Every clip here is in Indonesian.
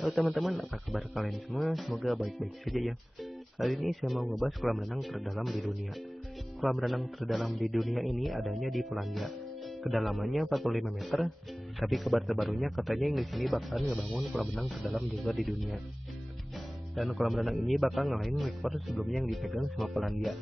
Halo teman-teman, apa kabar kalian semua? Semoga baik-baik saja ya. Kali ini saya mau ngebahas kolam renang terdalam di dunia. Kolam renang terdalam di dunia ini adanya di Polandia. Kedalamannya 45 meter, tapi kabar terbarunya katanya Inggris ini bakal ngebangun kolam renang terdalam juga di dunia. Dan kolam renang ini bakal ngelain rekor sebelumnya yang dipegang sama Polandia.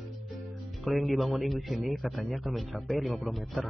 Kalau yang dibangun Inggris ini katanya akan mencapai 50 meter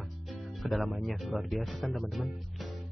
kedalamannya. Luar biasa kan teman-teman?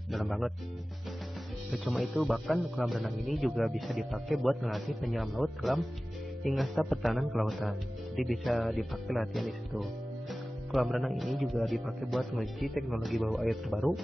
Dalam banget. Gak cuma itu, bahkan kolam renang ini juga bisa dipakai buat melatih penyelam laut kolam ingasta pertahanan kelautan. Jadi bisa dipakai latihan di situ. Kolam renang ini juga dipakai buat menguji teknologi bawah air terbaru,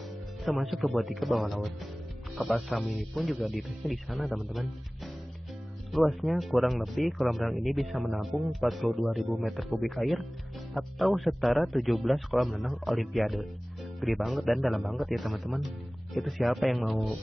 termasuk robotika bawah laut. Kapal selam ini pun juga ditesnya di sana, teman-teman. Luasnya kurang lebih kolam renang ini bisa menampung 42.000 meter kubik air atau setara 17 kolam renang olimpiade. Gede banget dan dalam banget ya teman-teman. Itu siapa yang mau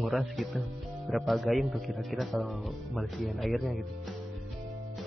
nguras gitu. Berapa gayung tuh kira-kira kalau bersihin airnya gitu.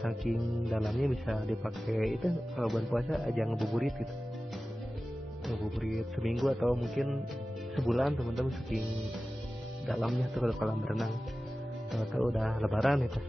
Saking dalamnya bisa dipakai itu kalau bulan puasa aja ngebuburit gitu. Ngebuburit seminggu atau mungkin sebulan teman-teman saking dalamnya tuh kalau kolam berenang. Tahu-tahu udah lebaran pas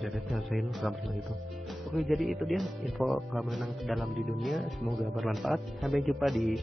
jadi nyelesain kolam renang itu. Oke jadi itu dia info kolam renang dalam di dunia. Semoga bermanfaat. Sampai jumpa di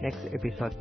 next episode